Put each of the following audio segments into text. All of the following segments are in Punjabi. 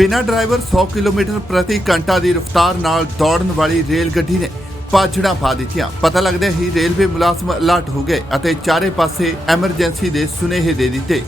ਬਿਨਾਂ ਡਰਾਈਵਰ 100 ਕਿਲੋਮੀਟਰ ਪ੍ਰਤੀ ਘੰਟਾ ਦੀ ਰਫ਼ਤਾਰ ਨਾਲ ਦੌੜਨ ਵਾਲੀ ਰੇਲ ਗੱਡੀ ਨੇ ਪਾਛੜਾ ਪਾ ਦਿੱਤੀਆਂ। ਪਤਾ ਲੱਗਦਾ ਹੀ ਰੇਲਵੇ ਮੁਲਾਜ਼ਮ ਅਲਰਟ ਹੋ ਗਏ ਅਤੇ ਚਾਰੇ ਪਾਸੇ ਐਮਰਜੈਂਸੀ ਦੇ ਸੁਨੇਹੇ ਦੇ ਦਿੱਤੇ।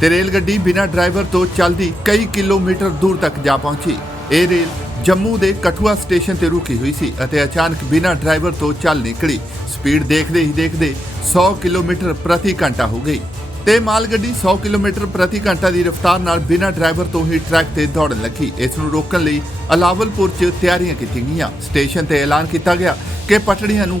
ਤੇ ਰੇਲ ਗੱਡੀ ਬਿਨਾਂ ਡਰਾਈਵਰ ਤੋਂ ਚੱਲਦੀ ਕਈ ਕਿਲੋਮੀਟਰ ਦੂਰ ਤੱਕ ਜਾ ਪਹੁੰਚੀ। ਇਹ ਰੇਲ ਜੰਮੂ ਦੇ ਕਠੂਆ ਸਟੇਸ਼ਨ ਤੇ ਰੁਕੀ ਹੋਈ ਸੀ ਅਤੇ ਅਚਾਨਕ ਬਿਨਾਂ ਡਰਾਈਵਰ ਤੋਂ ਚੱਲ ਨਿਕਲੀ। ਸਪੀਡ ਦੇਖਦੇ ਹੀ ਦੇਖਦੇ 100 ਕਿਲੋਮੀਟਰ ਪ੍ਰਤੀ ਘੰਟਾ ਹੋ ਗਈ ਤੇ ਮਾਲ ਗੱਡੀ 100 ਕਿਲੋਮੀਟਰ ਪ੍ਰਤੀ ਘੰਟਾ ਦੀ ਰਫ਼ਤਾਰ ਨਾਲ ਬਿਨਾਂ ਡਰਾਈਵਰ ਤੋਂ ਹੀ ਟਰੈਕ ਤੇ ਦੌੜਨ ਲੱਗੀ। ਇਸ ਨੂੰ ਰੋਕਣ ਲਈ ਅਲਾਵਲਪੁਰ 'ਚ ਤਿਆਰੀਆਂ ਕੀਤੀਆਂ ਗਈਆਂ। ਸਟੇਸ਼ਨ ਤੇ ਐਲਾਨ ਕੀਤਾ ਗਿਆ ਕਿ ਪਟੜੀਆਂ ਨੂੰ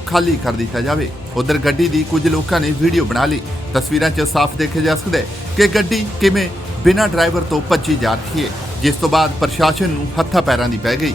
ਖਾਲੀ ਕਰ ਦਿੱਤਾ ਜਾਵੇ। ਉਧਰ ਗੱਡੀ ਦੀ ਕੁਝ ਲੋਕਾਂ ਨੇ ਵੀਡੀਓ ਬਣਾ ਲਈ। ਤਸਵੀਰਾਂ 'ਚ ਸਾਫ਼ ਦੇਖਿਆ ਜਾ ਸਕਦਾ ਹੈ ਕਿ ਗੱਡੀ ਕਿਵੇਂ ਬਿਨਾਂ ਡਰਾਈਵਰ ਤੋਂ ਭੱਜੀ ਜਾ ਰਹੀ ਹੈ, ਜਿਸ ਤੋਂ ਬਾਅਦ ਪ੍ਰਸ਼ਾਸਨ ਨੂੰ ਹੱਥਾਂ ਪੈਰਾਂ ਦੀ ਪੈ ਗਈ।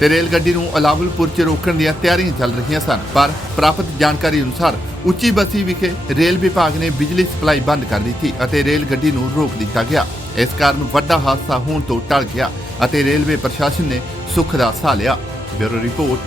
ਤੇ ਰੇਲ ਗੱਡੀ ਨੂੰ ਅਲਾਵਲਪੁਰ 'ਚ ਰੋਕਣ ਦੀਆਂ ਤਿਆਰੀਆਂ ਚੱਲ ਰਹੀਆਂ ਸਨ, ਪਰ ਪ੍ਰਾਪਤ ਜਾਣਕਾਰੀ ਅਨੁਸਾਰ ਉੱਚੀ ਬਸੀ ਵਿਖੇ ਰੇਲ ਵਿਭਾਗ ਨੇ ਬਿਜਲੀ ਸਪਲਾਈ ਬੰਦ ਕਰ ਦਿੱਤੀ ਅਤੇ ਰੇਲ ਗੱਡੀ ਨੂੰ ਰੋਕ ਦਿੱਤਾ ਗਿਆ। ਇਸ ਕਾਰਨ ਵੱਡਾ ਹਾਦਸਾ ਹੋਣ ਤੋਂ ਟਲ ਗਿਆ ਅਤੇ ਰੇਲਵੇ ਪ੍ਰਸ਼ਾਸਨ ਨੇ ਸੁੱਖ ਦਾ ਸਾਹ ਲਿਆ। Bureau report,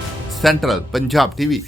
central Punjab TV.